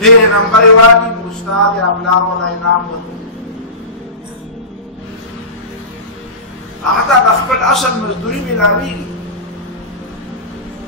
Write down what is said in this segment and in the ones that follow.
دیر نمبر والی استاد ابلار ولا انعام ورکړي هغه ته د خپل اصل مزدوري ملاوي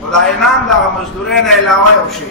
خدا انعام دا مزدوري نه علاوه یو شي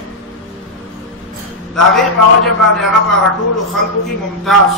دا غي په وجه باندې هغه په ټول خلکو کې ممتاز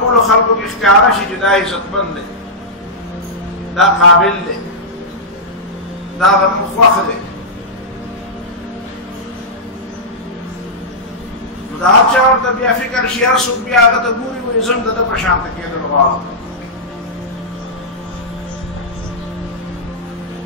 ټول خلکو کې ښکارا شي چې دا عزتمن دی دا قابل دی دا غنم خوښ دی نو دا هر چا ورته بیا فکر شي هر څوک بیا هغه ته ګوري وایي زه هم د ده په شان ته کېدل غواړم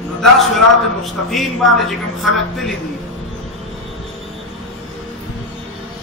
نو دا صراط مستقیم باندې چې کوم خلک تللي دي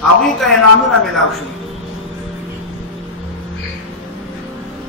هغوی ته انعامونه ملاو شوي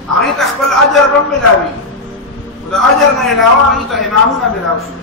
هغه ته خپل اجر هم ملاوي او د اجر نه علاوه هغه ته انعامونه ملاوي شي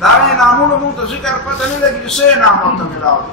دا انعامونه موږ ته ذکر پته نه لګي چې انعام ورته ملاوي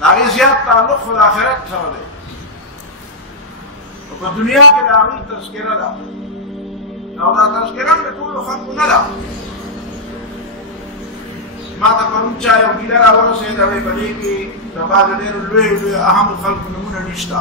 دا غي زیات تعلق خو د آخرت سره دی په دنیا کې د هغوی تذکره ده او دا تذکره د ټولو خلکو نه ده ما ته پرون چا یو ګیله راورسېده وایي په دې کې د بعضې ډېرو لویو لویو اهمو خلکو نومونه نشته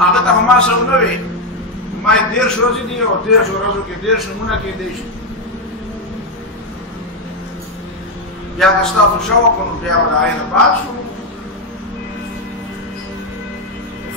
هغه ته ما څه ونه وې ما یې دېرش ورځې دي او دېرش ورځو کې دېرش نومونه کېدای شي بیا که ستاسو شوق نو بیا به د هغې نه باد شو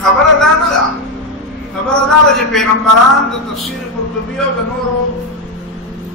خبره دا نه ده خبره دا ده چې پیغمبران د تفسیر قرطبي او د نورو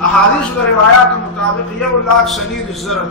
احادیثو د روایاتو مطابق یو لاک سنیر زره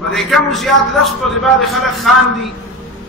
په دې کم زیات لس په دې باندې خلک خان دي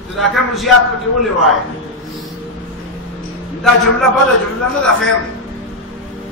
چې دا کم زیات پکې ولې وایي دا جمله بله جمله نه ده خیر دی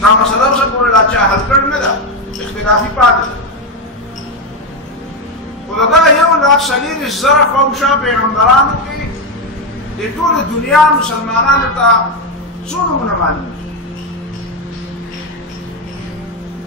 دا مسله اوس پورې لا چا حل کړې نه ده اختلافي پاتې ده خو د دغه یو لاک څلېرویشت زره فوجا پیغمبرانو کې د ټولې دنیا مسلمانانو ته څو نومونه معلوم دي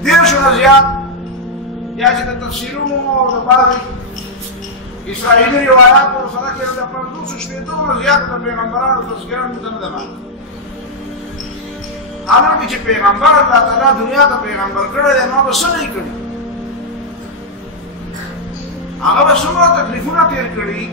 دېرشو نه زیات یا چې د تفسیرونو د بعضې اسرائیلي روایات ورسره چې د پنځوس شپېتو ورځو زیات د پیغمبرانو تذکران ته نه ده حالانکه چې پیغمبر الله تعالی دنیا ته پیغمبر کړی دی نو به څه نه کړي هغه به څومره تکلیفونه تیر کړي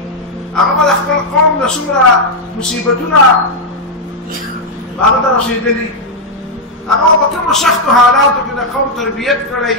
هغه به د خپل قوم د څومره مصیبتونه هغه ته رسېدلي هغه په کومو سختو حالاتو کې د قوم تربیت کړی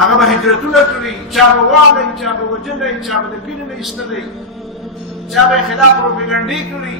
هغه به هجرتونه کړي چا به والی چا به وجلی چا به د کلي نه ایستلی چا به خلاف پروپیګنډې کړي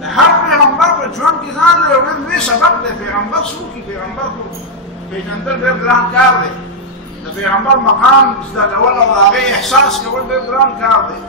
د هر پیغمبر په ژوند کې ځان له یو ډېر لوی سبق دی پیغمبر څوک دی پیغمبر خو پېژندل ډېر ګران کار دی د پیغمبر مقام زده کول او د هغې احساس کول ډېر ګران کار دی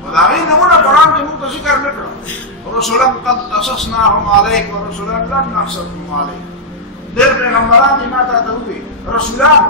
خو د هغې نمونه قرآن کې موږ ته ذکر نه کړه رسولا قد قصصناهم عليك ورسولا لم نقصصهم عليك ډېر پیغمبران دي ما ته ته وي رسولان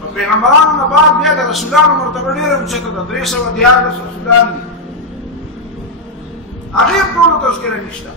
په پیغمبرانو نه بعد بیا د رسولانو مرتبه ډېره اوچته ده درې سوه دیارلس رسولان دي هغې ټولو تذکره نشته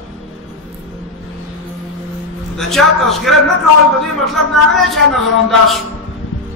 د چا تذکره نه کول د دې مطلب دا نه دی چې نظرانداز شو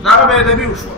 دا به ادبي وشوه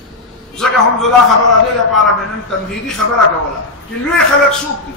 ځکه هم زه دا خبره دې لپاره مې نن تمهیدي خبره کوله چې لوی خلک څوک دي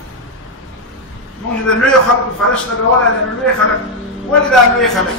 موږ د لوی خلکو فرش لګولی دی لوی خلک ولې دا لوی خلک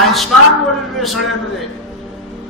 آینسټاین ولې لوی سړی نه دی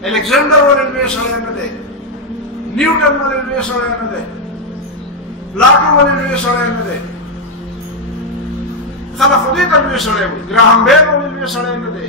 الکسندر ولې لوی سړی نه دی نیوټن ولې لوی سړی نه دی پلاټو ولې لوی سړی نه دی خلک خو دې ته لوی سړی وي ګراهام بیل ولې لوی سړی نه دی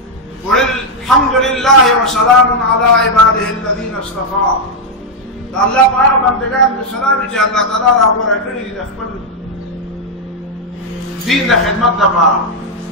قل الحمد لله وسلام على عباده الذين اصطفى دا الله په هغه بندگان به سلام چې الله تعالی را غوړه کړی دي د خپل دین د خدمت لپاره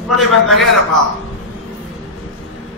خپل بندګۍ لپاره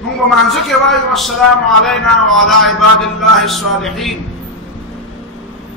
موږ په مانځ کې وایو السلام علینا وعلى عباد الله الصالحین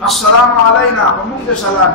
السلام علینا په موږ دې سلام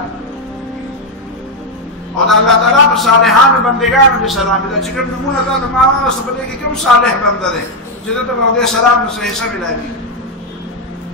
او د الله تعالی په صالحانو بندګانو دې سلام دا چې کوم نمونه تاسو ما واسه په دې کې کوم صالح بنده دی چې ته په دې سلام نو صحیح سم ملایي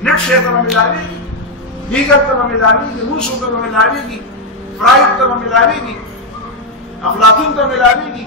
نټ شي ته ملایي دیګر ته ملایي دې موسو ته ملایي دې فرایب ته ملایي دې افلاطون ته ملایي دې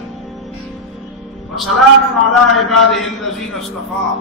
وسلام على عباده الذين اصطفى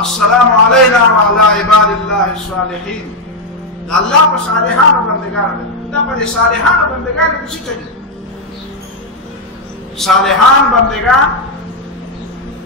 السلام علينا وعلى عباد الله الصالحين دا الله په صالحانو بندگان دا په صالحانو بندگان کې څه چي صالحان بندگان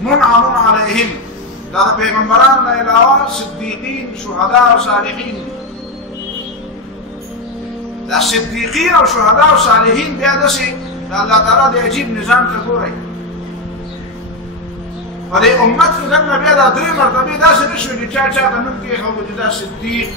منعم عليهم دا پیغمبران نه علاوه صدیقین شهدا او صالحین دا صدیقین او شهدا او صالحین بیا داسې د الله تعالی د عجیب نظام ته ګورئ په دې امت کې دننه بیا دا درې مرتبې داسې نه شوې چې چا چا ته نوم کېښود چې دا صدیق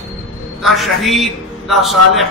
دا شهید دا صالح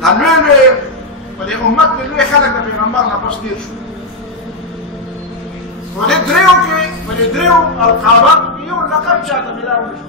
دا لوی لوی په دې امت کې لوی خلک د پیغمبر نه پس تېر شو په دې درېو کې په دې درېو القاباتو کې یو لقب چا ته ملاو نه شو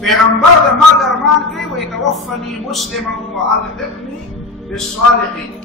پیغمبر د ما درمان کوي وي توفني مسلما والحقني بالصالحين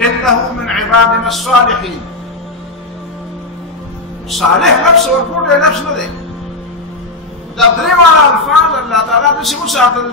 انه من عبادنا الصالحين صالح نفس ورکوټ نفس نه دی دا درې واړه الفاظ الله تعالی د شي مساعدت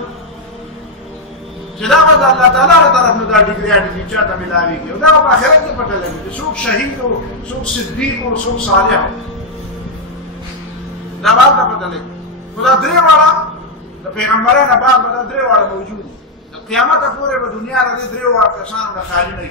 چې دا به د الله تعالی له طرف نه دا ډیګریاټ دي چې ته ملاويږي او دا په آخرت کې پټه لګي چې څوک شهید او څوک صدیق او څوک صالح دا به ته پټه لګي نو دا درې واړه د پیغمبرانو بعد به دا درې واړه موجود دي د قیامت پورې به دنیا د درې واړو کسانو نه خالي نه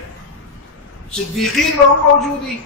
صدیقین به هم موجود دي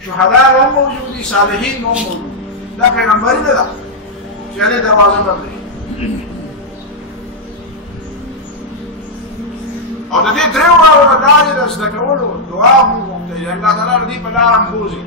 شهدا به هم موجود دي صالحین به هم موجود دي دا پیغمبري نه ده چې هغې دروازه بنده شي او د دې درې واړو نه دا چې د زده کولو دعا مو وغوښته چې الله تعالی دې په لاره هم بوځي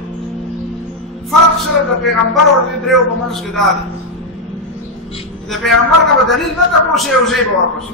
فرق سره د پیغمبر او د درې په منځ کې دا دی د پیغمبر نه به دلیل نه تپوسي او زه یې به ورپسې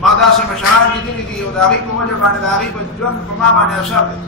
ما داسې مشران لیدلي دي او د هغوی په وجه باندې د هغوی په ژوند په ما باندې اثر دی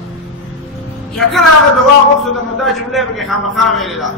چې کله هغه دعا غوښته ده نو دا جمله یې پکې خامخا ویلې ده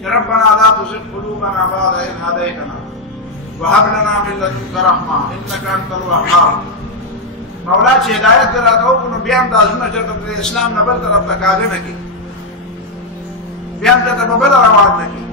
چې ربنا لا تزغ قلوبنا بعد اذ هديتنا وهب لنا من لدنك رحمه انك انت الوهاب مولا چې هدایت دراته وکړو بیا هم دا ځونه چې د اسلام نه بل طرف ته کاږنه کوي بیا ته په بل روان نه کی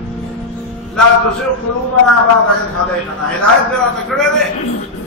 لا تزغ قلوبنا بعد إذ هديتنا هدایت دې راته کړې دې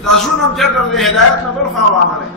لاسونه هم چېرته دې هدایت نه بل خروان نه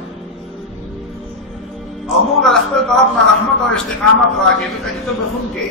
او موږ له خپل طرف نه رحمت او استقامت راکې دې ته ته بخون کې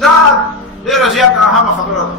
دا ډېر زیات اهم خبره ده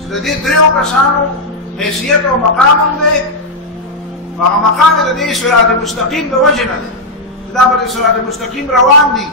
چې د دې دریو کسانو حیثیت او مقام هم دی هغه مقام د دې صراط مستقیم د وجه نه دی چې دا په صراط مستقیم روان دي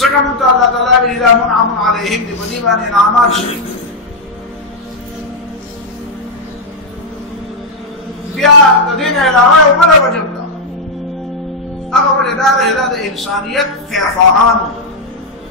ځکه موږ ته الله تعالی ویلي دا منعم علیهم دي په دې باندې انعامات شوي بیا د دې نه علاوه یو بله وجه ده هغه وجه دا ده دا د انسانیت خیرخواهانو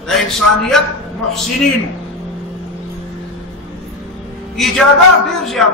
د انسانیت محسنینو ایجادات ډېر زیات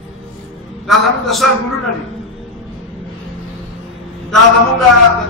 دا زموږ د سر ګلونه دي دا زموږ د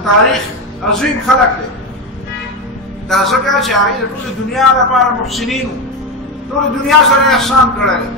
تاریخ عظیم خلک دی دا ځکه چې هغوی د ټولې دنیا لپاره محسنین وو ټولې دنیا سره احسان کړی دی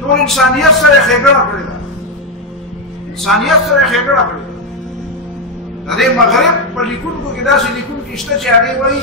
ټول انسانیت سره ښېګڼه کړې ده انسانیت سره ښېګڼه کړې ده د دې مغرب په لیکونکو کې داسې لیکونکي شته چې هغوی وایي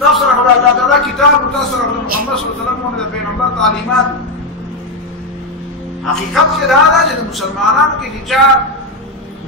تاسو سره خدای الله تعالی کتاب او تاسو سره محمد صلی الله علیه وسلم باندې پیغمبر تعلیمات حقیقت کې دا ده چې مسلمانانو کې چې چا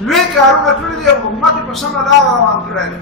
لوی کارونه کړی دی او امت په سم دا روان کړی دی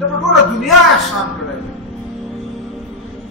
دا په ټوله دنیا احسان کړی دی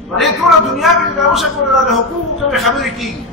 په ټوله دنیا کې دا اوسه کوله د حقوقو کومې خبرې کیږي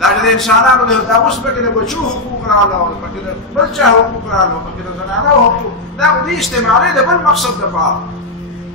دا د انسانانو د دا اوس پکې د بچو حقوق رااله او پکې د بل چا حقوق رااله او پکې د زنانه حقوق دا د استعمالې د بل مقصد لپاره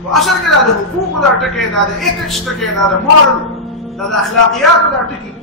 په اصل کې دا د حقوق دا ټکی دا د ایتکس ټکی دا د مورل دا د اخلاقیات دا ټکی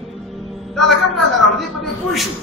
دا د کوم نه راوړي په دې پوه شو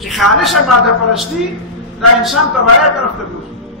چې خالصه ماده پرستی دا انسان تبایا طرف ته بوځي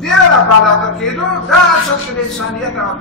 دیر را بالا تا کیدو دا اصل که دی انسانیت را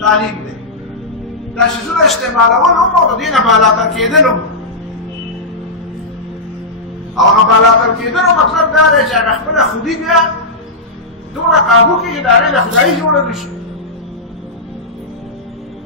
تعلیم دی دا شیزون استعمال اول هم او دین بالا تا کیدن هم او بالا تا کیدن هم مطلب دا دی چه اخبر خودی بیا دون قابو که داره لخدایی جوڑا نشید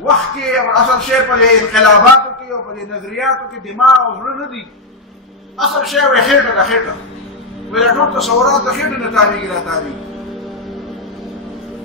وخت کې اصل شی په انقلاباتو کې او په نظریاتو کې دماغ او زړه نه دي اصل شی وي خېټه د خېټه ولا ټول تصورات د خېټه نه تابع را تابع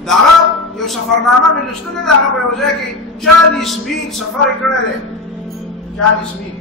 دا یو سفرنامه مې لوستلې ده هغه په یو ځای کې 40 میل سفر کړی دی 40 میل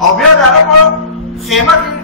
او بیا دا هغه خیمه کې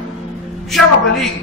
شمه بلیږي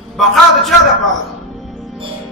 بقا د چا لپاره ده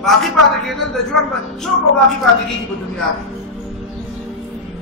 باقي پاتې کېدل د ژوند به څوک به باقي پاتې کېږي په دنیا کې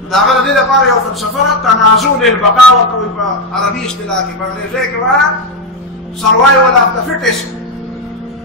د هغه د دې لپاره یو فلسفه ده تنازع للبقا ورته وایي په عربي اصطلاح کې په انګرېزۍ کې وایه سروایول اف د فټېسټ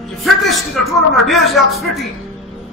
چې فټېسټ د ټولو نه ډېر زیات فټي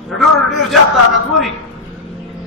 د ټولو نه ډېر زیات طاقتور وي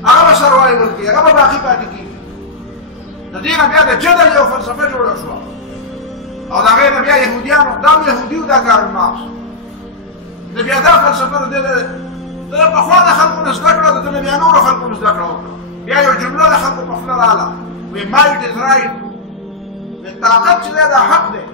هغه سره وایي ورکی هغه به باقی پاتې کیږي د دې نه بیا د جدل یو فلسفه جوړه شو او د هغې نه بیا یهودیانو دا یهودي دا کارل مارکس د بیا دا فلسفه د د پخوا د خلکو نه زده کړه د بیا نورو خلکو نه زده کړه وکړه بیا یو جمله د خلکو په خوله رااله وی مایټ از رایټ د طاقت چې دا حق دی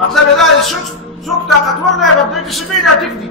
مطلب دا چې څوک طاقتور دی بدل کې شي پیدا ټیک دی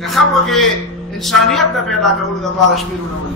که خپو کې انسانیت د پیدا کولو د پاره شپې جوړول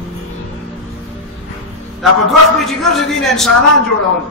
دا په دوه کې چې ګرځي دین انسانان جوړول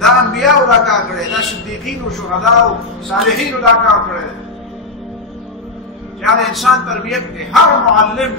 دا انبیاء دا کار کړی دا صدیقین او شهدا او صالحین دا کار کړی یعنی انسان تربیت دی هر معلم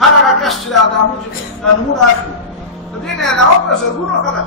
هر هغه کس چې دا نمونه اخلي د دې نه علاوه په زرګونو خلک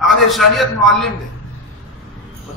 هغه د انسانیت معلم دی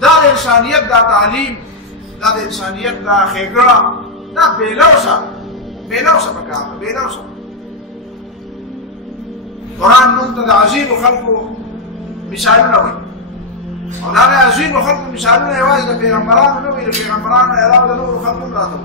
دا د انسانیت دا تعلیم دا د انسانیت دا خېګړه دا بیلوسه بیلوسه پکار بیلوسه قرآن مونږ ته د عظیم خلکو مثالونه وایي او دا د عظیم خلکو مثالونه یوازې د پیغمبرانو نه وي د پیغمبرانو علاوه د نورو خلکو هم راته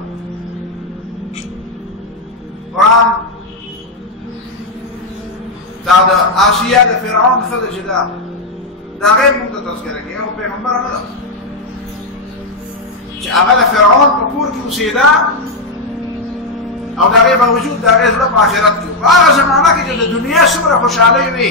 قرآن دا د آسیا د فرعون څه ده چې دا دا غیر موږ ته تذکره کوي او پیغمبر نه ده چې هغه د فرعون په کور کې اوسېده او دا غیر باوجود دا غیر زړه په آخرت کې په هغه زمانه کې چې د دنیا څومره خوشحالۍ وي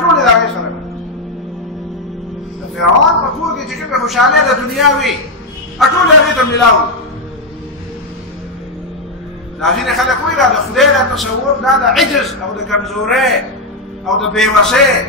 ټول دا غیر سره د فرعون په کور کې چې کومه خوشحالۍ د دنیا وي اټول هغه ته ملاو لازم خلک وایي دا خدای دا تصور دا د عجز او د کمزوري او د بیوسه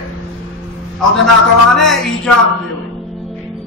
او د ناتوانه ایجاب دی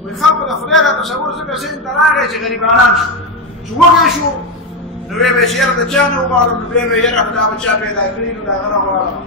وي خلک د خدای دا تصور څنګه چې تراغه چې غریبانان شو چې وګه شو نو به شهر د چانه وغواړو نو به یې راځه دا بچا پیدا کړی نو دا غره وغواړو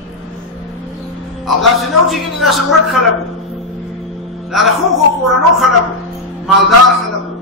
او داسې نه و چې ګینې داسې ورک خلک وو دا د ښو ښو کورنو خلک وو مالدار خلک وو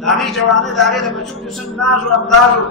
د هغې جوانۍ د هغې د بچو د څنګ ناز و انداز و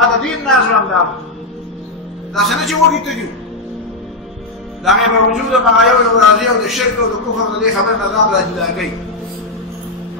هغه ډېر ناز و انداز و داسې نه چې وږي تږي وو د هغې باوجود هغه یو یو راځي او د شرک او د کفر د دې خبرې نه ځان راجدا کوي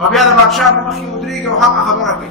او بیا د بادشاه په مخ کې ودرېږي او حقه خبره کوي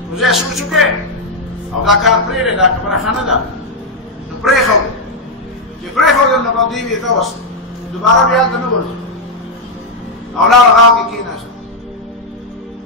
نو زه سوچ وکړ او دا کار پرې لري دا خبره خانه ده نو پرې خو چې پرې خو د نبا دی وی تاوس دوباره بیا ته نه ورته او لا هغه کې نه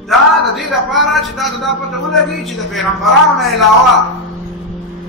دا د دې لپاره چې دا دا پته ولګي چې د پیغمبرانو نه علاوه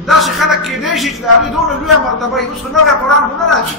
دا څه خلک کې دي چې دا دوی دوه مرتبه یې اوس نه قرآن نه راځي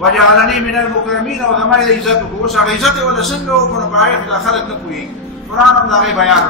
وجعلني من المكرمين او زما د عزت کو اوس هغه عزت ولا څنګه وکړو په هغه خدا خلک نه کوي قران هم دا غي بیان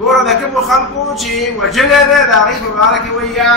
ګوره د کوم خلکو چې وجل ده دا غي په اړه کې ویا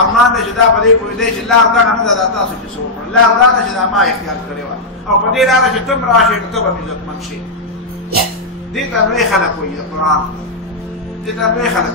ارمان دې دا په دې کوی دې چې لار دا نه ده تاسو چې سو لار دا چې دا ما اختیار کړی و او په دې لار چې تم راشي ته به عزت من شي دې ته نه خلک وي قران دې ته نه خلک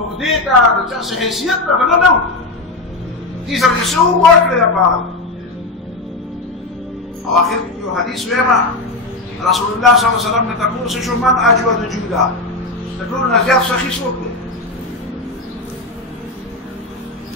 عقدې ته د چا څه حیثیت نه بلل نه دي سره چې څه وکړي لپاره او اخر کې یو حدیث وایم رسول الله صلی الله علیه وسلم ته تاسو شو من اجود جودا د ټول نه زیات سخی څوک دی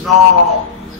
نو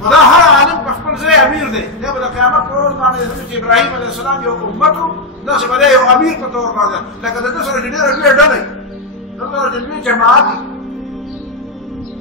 نو دا هر عالم په خپل ځای امیر دی دا به د قیامت پر ورځ باندې حضرت ابراهیم علیه السلام یو امت و داسې به یو امیر په تور باندې لکه د ده سره چې ډېره لویه ډله وي د ده سره چې لوی جماعت وي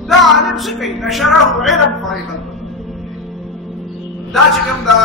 دا عالم څه کوي نشره علم خورې خلکو دا چې کوم دا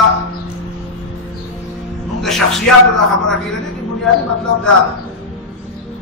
موږ د شخصیاتو دا خبره کوي د دې بنیادي مطلب دا ده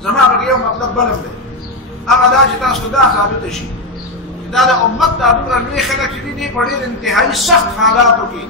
زما هغه یو مطلب بل دی هغه دا چې تاسو دا ثابت شي دا د امت د دومره لوی خلک چې دي په ډېر انتهایی سخت حالاتو کې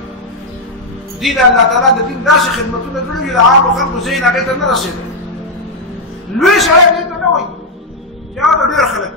دي د الله تعالی د دین داسې خدمتونه کړي چې د عامو خلکو ذهن هغې ته نه رسېدلی لوی سړی دې ته نه وایي چې هغه ډېر خلک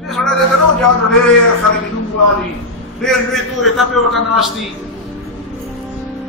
دې سره دې نو جان دې خلک نو والی دې دې تورې ته په وطن واسطي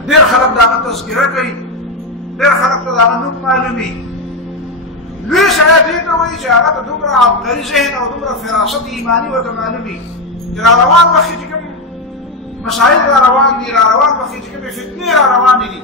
دې خلک دا تذکرہ کوي دې خلک ته دا نو معلومي لوی سره دې ته وایي چې هغه ته دومره عبقري ذهن او دومره فراست ایمانی ورته معلومي چې را روان وخت کې کوم مسائل را روان دي را روان وخت کې کوم فتنې را روان دي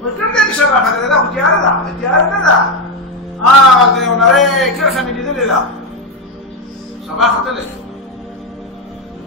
مطلب دې څه راغلی دا خو تیاره ده تیاره نه ده هغه ته یو نری کرښه مې لیدلې ده سبا ختلی شو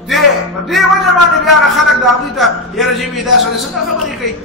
دې په دې وجه باندې بیا هغه خلک د هغوی ته یاره چې وي دا سړی څنګه خبرې کوي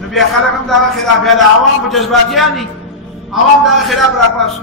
نو بیا خلک هم د هغه خلاف بیا د عوام په جذباتیان دي عوام د هغه خلاف راپاڅي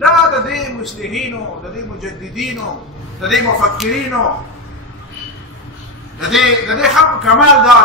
دا د دې مصلحینو د دې مجددینو د دې مفکرینو د دې د دې خلکو کمال دا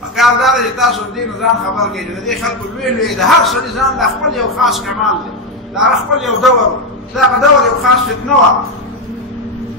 پکار دا چې تاسو دې نظام خبر کې د دې خلکو لوی لوی د هر څه نظام د خپل یو خاص کمال دی دا خپل یو دور دا هغه دور یو خاص فتنه و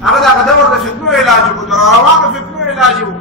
هغه دا هغه دور د فتنو علاج وو د روانو فتنو علاج وو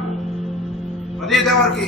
په دې دور کې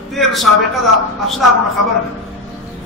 ډیر سابقه دا اسلامونه خبر دي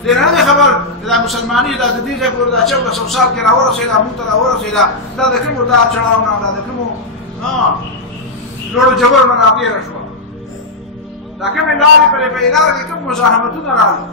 ډیر نه خبر دا مسلمانۍ دا د دې ځای پورې دا چې څو سال کې راورسې دا مونږ ته راورسې دا دا د کومو دا چړاو نه دا د کومو ها لوړو جبر نه راپیر شو دا کومې لارې پرې په لارې کې کوم مزاحمتونه راغلي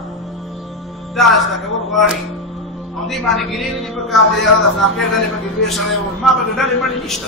دا زده کول غواړي او دې باندې ګیرې نه پکار دی یا د افغان پیغلې په کې پیښه ما په ډلې مړې نشته